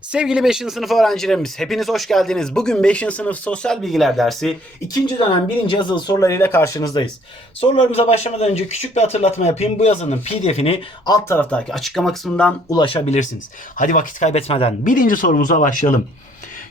Sevgili 5. sınıf öğrencilerimiz hepiniz hoş geldiniz. Bugün 5. sınıf sosyal bilgiler dersi 2. dönem 1. yazılı sorularıyla karşınızdayız. Sorularımıza başlamadan önce küçük bir hatırlatma yapayım. Bu yazının pdf'ini alt taraftaki açıklama kısmından ulaşabilirsiniz. Hadi vakit kaybetmeden birinci sorumuza başlayalım.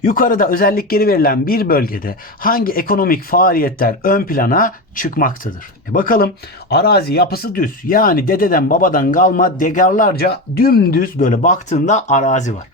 Yukarıda özellikleri verilen bir bölgede hangi ekonomik faaliyetler ön plana çıkmaktadır? E bakalım arazi yapısı düz yani dededen babadan kalma degarlarca dümdüz böyle baktığında arazi var.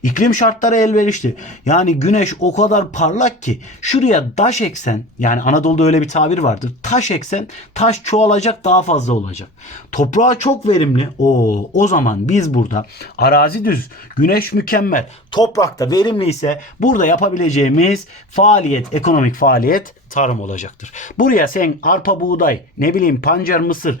İklim şartları elverişli. Yani güneş o kadar parlak ki şuraya taş eksen yani Anadolu'da öyle bir tabir vardır. Taş eksen taş çoğalacak daha fazla olacak. Toprağı çok verimli. O o zaman biz burada arazi düz, güneş mükemmel, toprakta verimli ise burada yapabileceğimiz faaliyet, ekonomik faaliyet tarım olacaktır. Buraya sen arpa buğday, ne bileyim pancar mısır,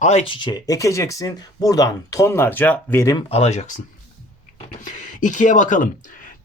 ayçiçeği ekeceksin. Buradan tonlarca verim alacaksın. İkiye bakalım.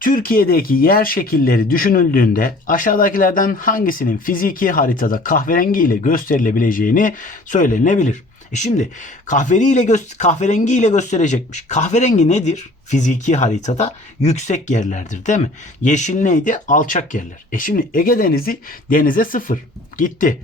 Türkiye'deki yer şekilleri düşünüldüğünde aşağıdakilerden hangisinin fiziki haritada kahverengi ile gösterilebileceğini söylenebilir. E şimdi kahveri ile gö- kahverengi ile gösterecekmiş. Kahverengi nedir? Fiziki haritada yüksek yerlerdir değil mi? Yeşil neydi? Alçak yerler. E şimdi Ege Denizi denize sıfır. Gitti.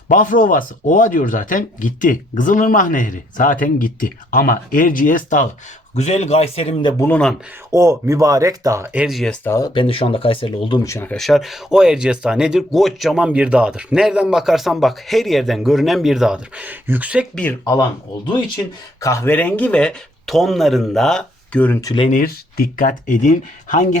Bafra Ovası, ova diyor zaten gitti. Kızılırmak Nehri zaten gitti. Ama Erciyes Dağı, güzel Kayseri'mde bulunan o mübarek dağ Erciyes Dağı. Ben de şu anda Kayserili olduğum için arkadaşlar. O Erciyes Dağı nedir? Kocaman bir dağdır. Nereden bakarsan bak her yerden görünen bir dağdır. Yüksek bir alan olduğu için kahverengi ve tonlarında görüntülenir. Dikkat edin. Hangi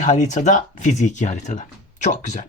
haritada? Fiziki haritada. Çok güzel.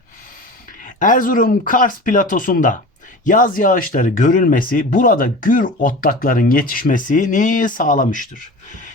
Erzurum Kars platosunda yaz yağışları görülmesi burada gür otlakların yetişmesini sağlamıştır.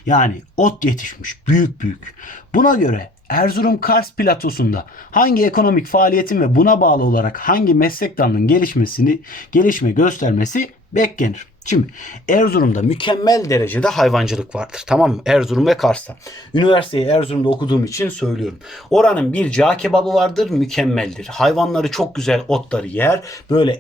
Yani ot yetişmiş büyük büyük. Buna göre Erzurum Kars platosunda hangi ekonomik faaliyetin ve buna bağlı olarak hangi meslek dalının gelişmesini gelişme göstermesi beklenir. Şimdi Erzurum'da mükemmel derecede hayvancılık vardır. Tamam mı? Erzurum ve Kars'ta. Üniversiteyi Erzurum'da okuduğum için söylüyorum. Oranın bir cağ kebabı vardır mükemmeldir. Hayvanları çok güzel otları yer. Böyle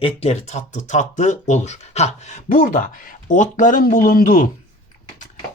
etleri tatlı tatlı olur. Ha burada otların bulunduğu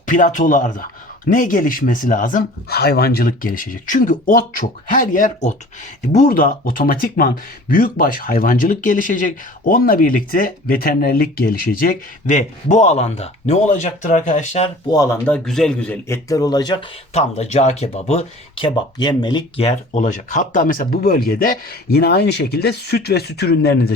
platolarda ne gelişmesi lazım? Hayvancılık gelişecek. Çünkü ot çok. Her yer ot. E burada otomatikman büyükbaş hayvancılık gelişecek. Onunla birlikte veterinerlik gelişecek ve bu alanda ne olacaktır arkadaşlar? Bu alanda güzel güzel etler olacak. Tam da cağ kebabı, kebap yenmelik yer olacak. Hatta mesela bu bölgede yine aynı şekilde süt ve süt ürünlerini de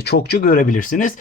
çokça görebilirsiniz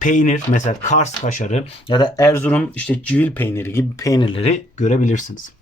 peynir mesela Kars kaşarı ya da Erzurum işte civil peyniri gibi peynirleri görebilirsiniz.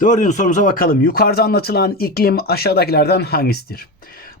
Dördüncü sorumuza bakalım. Yukarıda anlatılan iklim aşağıdakilerden hangisidir?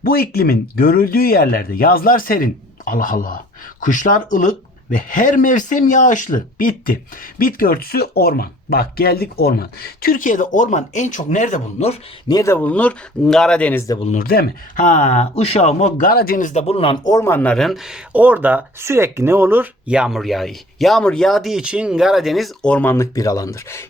Bu iklimin görüldüğü yerlerde yazlar serin. Allah Allah. Kışlar ılık ve her mevsim yağışlı. Bitti. Bitki örtüsü orman. Bak geldik orman. Türkiye'de orman en çok nerede bulunur? Nerede bulunur? Karadeniz'de bulunur değil mi? Ha uşağım o Karadeniz'de bulunan ormanların orada sürekli ne olur? Yağmur yağıyor. Yağmur yağdığı için Karadeniz ormanlık bir alandır.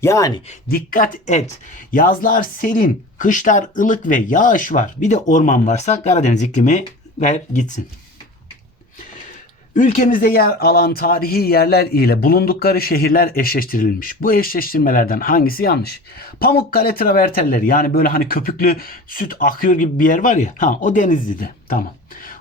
Yani dikkat et. Yazlar serin, kışlar ılık ve yağış var. Bir de orman varsa Karadeniz iklimi ver gitsin. Ülkemizde yer alan tarihi yerler ile bulundukları şehirler eşleştirilmiş. Bu eşleştirmelerden hangisi yanlış? Pamukkale travertenleri yani böyle hani köpüklü süt akıyor gibi bir yer var ya. Ha o Denizli'de. Tamam.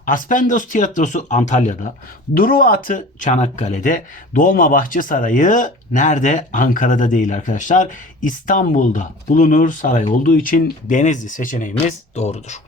Aspendos Tiyatrosu Antalya'da, Duru Atı Çanakkale'de, Dolmabahçe Sarayı nerede? Ankara'da değil arkadaşlar. İstanbul'da bulunur saray olduğu için Denizli seçeneğimiz doğrudur.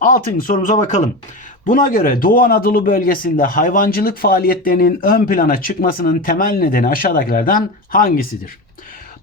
Altıncı sorumuza bakalım. Buna göre Doğu Anadolu bölgesinde hayvancılık faaliyetlerinin ön plana çıkmasının temel nedeni aşağıdakilerden hangisidir?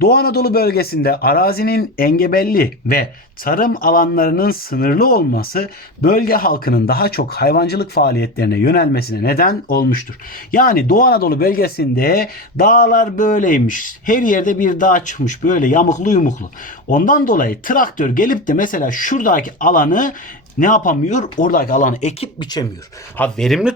Doğu Anadolu bölgesinde arazinin engebelli ve tarım alanlarının sınırlı olması bölge halkının daha çok hayvancılık faaliyetlerine yönelmesine neden olmuştur. Yani Doğu Anadolu bölgesinde dağlar böyleymiş. Her yerde bir dağ çıkmış böyle yamuklu yumuklu. Ondan dolayı traktör gelip de mesela şuradaki alanı ne yapamıyor? Oradaki alanı ekip biçemiyor. Ha verimli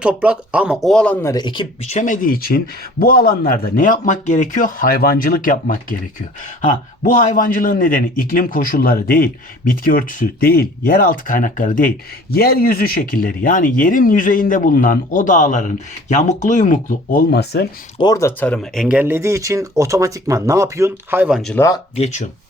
toprak ama o alanları ekip biçemediği için bu alanlarda ne yapmak gerekiyor? Hayvancılık yapmak gerekiyor. Ha bu hayvancılığın nedeni iklim koşulları değil, bitki örtüsü değil, yeraltı kaynakları değil. Yeryüzü şekilleri yani yerin yüzeyinde bulunan o dağların yamuklu yumuklu olması orada tarımı engellediği için otomatikman ne yapıyorsun? Hayvancılığa geçiyorsun.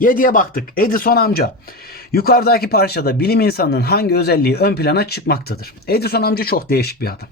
7'ye baktık. Edison amca. Yukarıdaki parçada bilim insanının hangi özelliği ön plana çıkmaktadır? Edison amca çok değişik bir adam.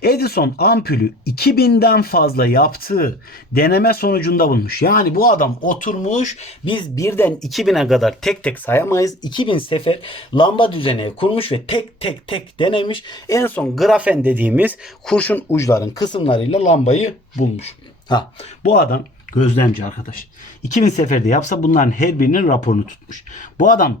Edison ampulü 2000'den fazla yaptığı deneme sonucunda bulmuş. Yani bu adam oturmuş biz birden 2000'e kadar tek tek sayamayız. 2000 sefer lamba düzeni kurmuş ve tek tek tek denemiş. En son grafen dediğimiz kurşun uçların kısımlarıyla lambayı bulmuş. Ha bu adam Gözlemci arkadaş. 2000 seferde yapsa bunların her birinin raporunu tutmuş. Bu adam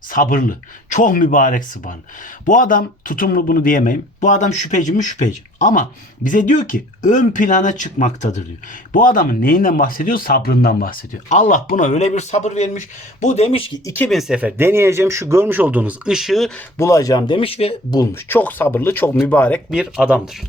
sabırlı. Çok mübarek sabırlı. Bu adam tutumlu bunu diyemeyim. Bu adam şüpheci mi şüpheci. Ama bize diyor ki ön plana çıkmaktadır diyor. Bu adamın neyinden bahsediyor? Sabrından bahsediyor. Allah buna öyle bir sabır vermiş. Bu demiş ki 2000 sefer deneyeceğim şu görmüş olduğunuz ışığı bulacağım demiş ve bulmuş. Çok sabırlı, çok mübarek bir adamdır.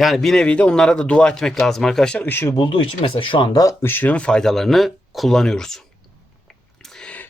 Yani bir nevi de onlara da dua etmek lazım arkadaşlar. Işığı bulduğu için mesela şu anda ışığın faydalarını kullanıyoruz.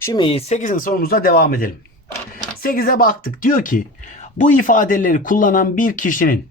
Şimdi 8'in sorumuzla devam edelim. 8'e baktık. Diyor ki bu ifadeleri kullanan bir kişinin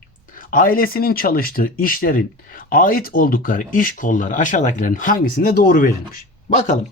ailesinin çalıştığı işlerin ait oldukları iş kolları aşağıdakilerin hangisinde doğru verilmiş? Bakalım.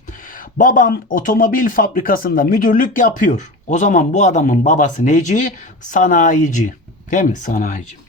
Babam otomobil fabrikasında müdürlük yapıyor. O zaman bu adamın babası neci? Sanayici. Değil mi? Sanayici.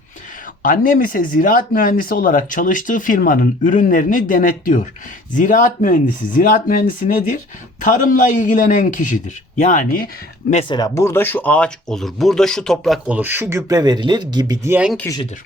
Annem ise ziraat mühendisi olarak çalıştığı firmanın ürünlerini denetliyor. Ziraat mühendisi, ziraat mühendisi nedir? Tarımla ilgilenen kişidir. Yani mesela burada şu ağaç olur, burada şu toprak olur, şu gübre verilir gibi diyen kişidir.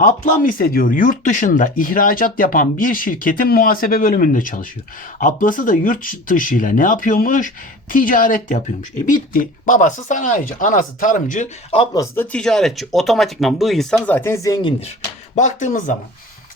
Ablam ise diyor yurt dışında ihracat yapan bir şirketin muhasebe bölümünde çalışıyor. Ablası da yurt dışıyla ne yapıyormuş? Ticaret yapıyormuş. E bitti. Babası sanayici, anası tarımcı, ablası da ticaretçi. Otomatikman bu insan zaten zengindir. Baktığımız zaman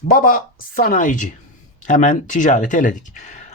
baba sanayici. Hemen ticareti eledik.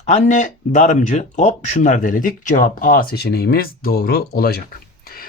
Anne darımcı. Hop şunları da eledik. Cevap A seçeneğimiz doğru olacak.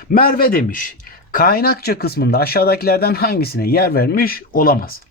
Merve demiş. Kaynakça kısmında aşağıdakilerden hangisine yer vermiş olamaz.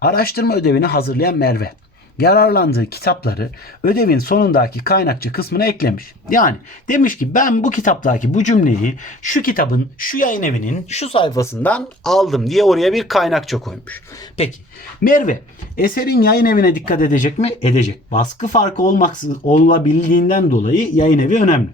Araştırma ödevini hazırlayan Merve yararlandığı kitapları ödevin sonundaki kaynakça kısmına eklemiş. Yani demiş ki ben bu kitaptaki bu cümleyi şu kitabın şu yayın evinin şu sayfasından aldım diye oraya bir kaynakça koymuş. Peki Merve eserin yayın evine dikkat edecek mi? Edecek. Baskı farkı olmaksız olabildiğinden dolayı yayın evi önemli.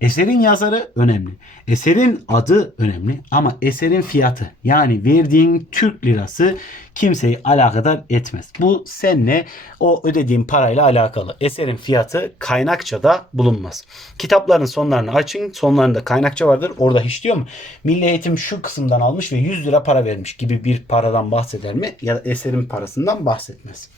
Eserin yazarı önemli. Eserin adı önemli ama eserin fiyatı yani verdiğin Türk lirası kimseyi alakadar etmez. Bu seninle o ödediğin parayla alakalı. Eserin fiyatı kaynakçada bulunmaz. Kitapların sonlarını açın. Sonlarında kaynakça vardır. Orada hiç diyor mu? Milli Eğitim şu kısımdan almış ve 100 lira para vermiş gibi bir paradan bahseder mi? Ya da eserin parasından bahsetmez.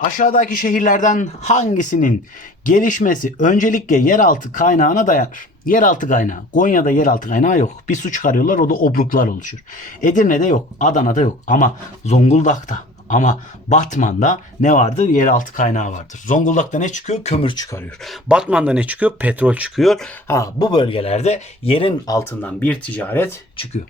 Aşağıdaki şehirlerden hangisinin gelişmesi öncelikle yeraltı kaynağına dayanır? Yeraltı kaynağı. Konya'da yeraltı kaynağı yok. Bir su çıkarıyorlar o da obruklar oluşur. Edirne'de yok. Adana'da yok. Ama Zonguldak'ta ama Batman'da ne vardır? Yeraltı kaynağı vardır. Zonguldak'ta ne çıkıyor? Kömür çıkarıyor. Batman'da ne çıkıyor? Petrol çıkıyor. Ha bu bölgelerde yerin altından bir ticaret çıkıyor.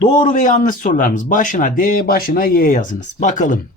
Doğru ve yanlış sorularımız başına D, başına Y yazınız. Bakalım.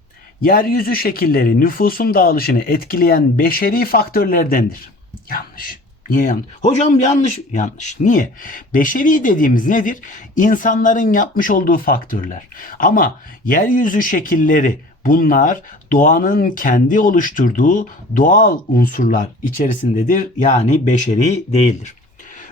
Yeryüzü şekilleri nüfusun dağılışını etkileyen beşeri faktörlerdendir. Yanlış. Niye yanlış? Hocam yanlış. Yanlış. Niye? Beşeri dediğimiz nedir? İnsanların yapmış olduğu faktörler. Ama yeryüzü şekilleri bunlar doğanın kendi oluşturduğu doğal unsurlar içerisindedir. Yani beşeri değildir.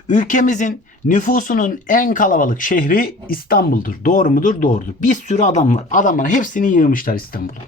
Ülkemizin nüfusunun en kalabalık şehri İstanbul'dur. Doğru mudur? Doğrudur. Bir sürü adam var. Adamlar hepsini yığmışlar İstanbul'a.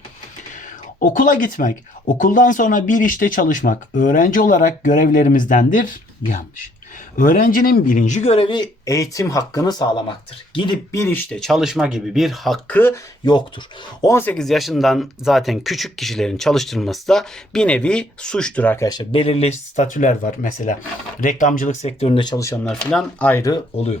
Okula gitmek, okuldan sonra bir işte çalışmak öğrenci olarak görevlerimizdendir. Yanlış. Öğrencinin birinci görevi eğitim hakkını sağlamaktır. Gidip bir işte çalışma gibi bir hakkı yoktur. 18 yaşından zaten küçük kişilerin çalıştırılması da bir nevi suçtur arkadaşlar. Belirli statüler var mesela. Reklamcılık sektöründe çalışanlar falan ayrı oluyor.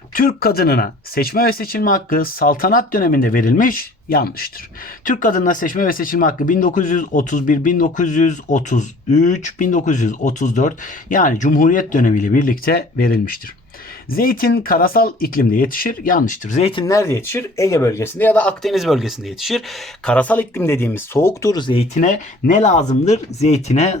Türk kadınına seçme ve seçilme hakkı saltanat döneminde verilmiş yanlıştır. Türk kadınına seçme ve seçilme hakkı 1931, 1933, 1934 yani Cumhuriyet dönemiyle birlikte verilmiştir. Zeytin karasal iklimde yetişir. Yanlıştır. Zeytin nerede yetişir? Ege bölgesinde ya da Akdeniz bölgesinde yetişir. Karasal iklim dediğimiz soğuktur. Zeytine ne lazımdır? Zeytine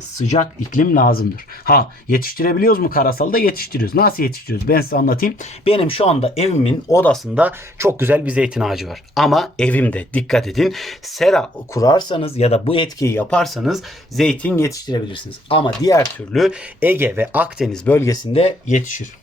sıcak iklim lazımdır. Ha yetiştirebiliyoruz mu karasalda? Yetiştiriyoruz. Nasıl yetiştiriyoruz? Ben size anlatayım. Benim şu anda evimin odasında çok güzel bir zeytin ağacı var. Ama evimde dikkat edin. Sera kurarsanız ya da bu etkiyi yaparsanız zeytin yetiştirebilirsiniz. Ama diğer türlü Ege ve Akdeniz bölgesinde yetişir.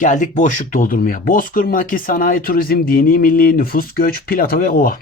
Geldik boşluk doldurmaya. Bozkır, Maki, sanayi, turizm, dini, milli, nüfus, göç, plato ve ova.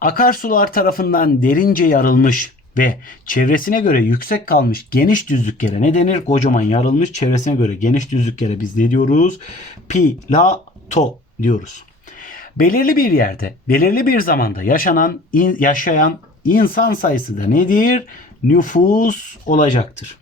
Akarsular tarafından derince yarılmış ve çevresine göre yüksek kalmış geniş düzlüklere ne denir? Kocaman yarılmış çevresine göre geniş düzlüklere biz ne diyoruz? Plato diyoruz. Belirli bir yerde, belirli bir zamanda yaşanan, in- yaşayan insan sayısı da nedir? Nüfus olacaktır.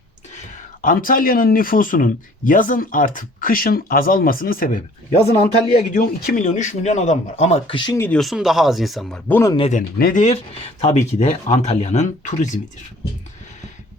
Antalya'nın nüfusunun yazın artıp kışın azalmasının sebebi. Yazın Antalya'ya gidiyorsun 2 milyon 3 milyon adam var. Ama kışın gidiyorsun daha az insan var. Bunun nedeni nedir? Tabii ki de Antalya'nın turizmidir.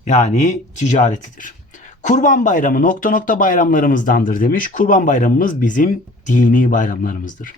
Yani ticaretidir. Kurban bayramı nokta nokta bayramlarımızdandır demiş. Kurban bayramımız bizim dini bayramlarımızdır.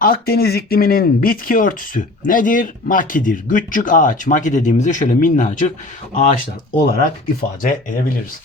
Akdeniz ikliminin bitki örtüsü nedir? Makidir. Küçük ağaç. Maki dediğimizde şöyle minnacık ağaçlar olarak ifade edebiliriz.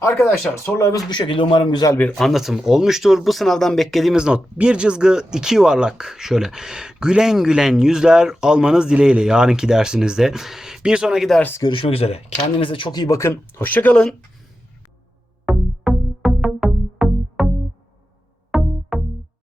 Arkadaşlar sorularımız bu şekilde. Umarım güzel bir anlatım olmuştur. Bu sınavdan beklediğimiz not. Bir cızgı, iki yuvarlak. Şöyle gülen gülen yüzler almanız dileğiyle yarınki dersinizde. Bir sonraki ders görüşmek üzere. Kendinize çok iyi bakın. Hoşçakalın.